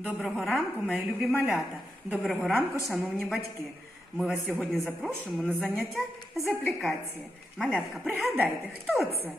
Доброго ранку, мої любі малята. Доброго ранку, шановні батьки. Ми вас сьогодні запрошуємо на заняття з аплікації. Малятка, пригадайте, хто це?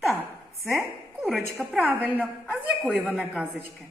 Так, це курочка, правильно. А з якої вона казочки?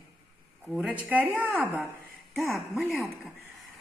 Курочка ряба. Так, малятка.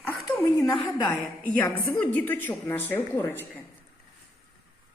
А хто мені нагадає, як звуть діточок нашої курочки?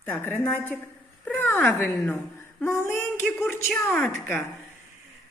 Так, Ренатік, правильно, маленькі курчатка.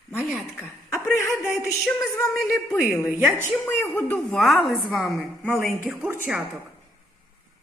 Малятка, а пригадайте, що ми з вами ліпили? Я чим ми годували з вами маленьких курчаток?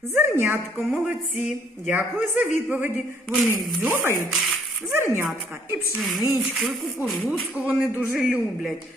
Зернятко, молодці. Дякую за відповіді. Вони дзьобають зернятка і пшеничку, і кукурудзку вони дуже люблять.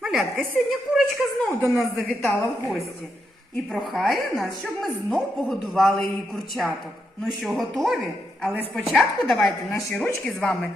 Малятка, сьогодні курочка знов до нас завітала в гості і прохає нас, щоб ми знов погодували її курчаток. Ну що, готові? Але спочатку давайте наші ручки з вами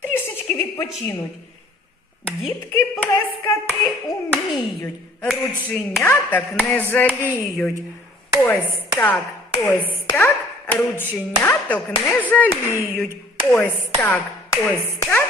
трішечки відпочинуть. Дітки плескати уміють, рученяток не жаліють. Ось так, ось так, рученяток не жаліють. Ось так, ось так,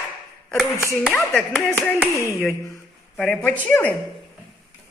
рученяток не жаліють. Перепочили?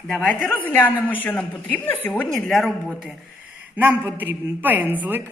Давайте розглянемо, що нам потрібно сьогодні для роботи. Нам потрібен пензлик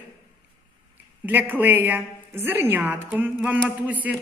для клея, зернятком вам матусі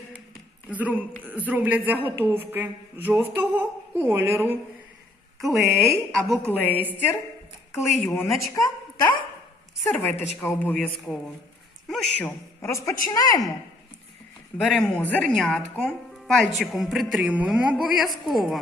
зроблять заготовки жовтого кольору, клей або клейстер, клейоночка та серветочка обов'язково. Ну що, розпочинаємо? Беремо зернятко, пальчиком притримуємо обов'язково.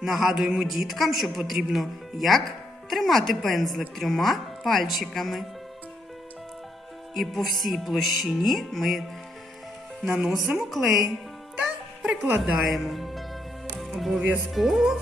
Нагадуємо діткам, що потрібно як тримати пензлик трьома пальчиками. І по всій площині ми наносимо клей та прикладаємо. Обов'язково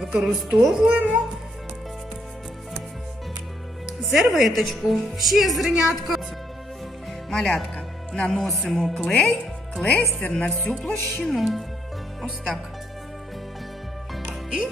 використовуємо серветочку, ще зернятко. Малятка, наносимо клей, клейстер на всю площину. Ось так. І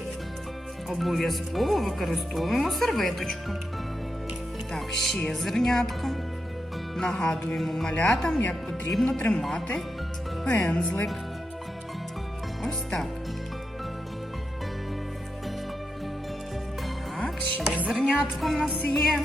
обов'язково використовуємо серветочку. Так, ще зернятко. Нагадуємо малятам, як потрібно тримати пензлик. Ось так. Так, ще зернятко в нас є.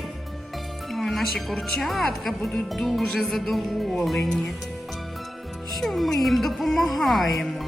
Ой, наші курчатка будуть дуже задоволені, що ми їм допомагаємо.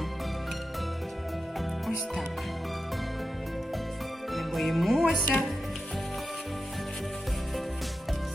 Ось так. Не боїмося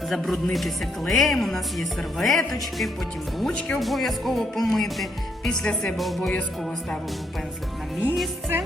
забруднитися клеєм. У нас є серветочки, потім ручки обов'язково помити. Після себе обов'язково ставимо пензлик на місце,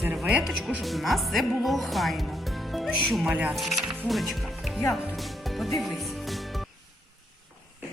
серветочку, щоб у нас все було охайно. Ну що, малятка, фурочка, як тобі? Подивись.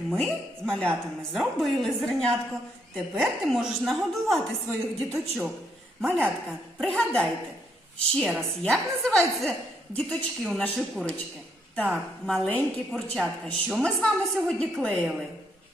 Ми з малятами зробили зернятко. Тепер ти можеш нагодувати своїх діточок. Малятка, пригадайте ще раз, як називаються діточки у нашої курочки? Так, маленькі курчатка. Що ми з вами сьогодні клеїли?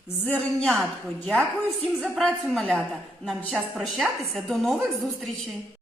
Зернятко. Дякую всім за працю, малята. Нам час прощатися. До нових зустрічей.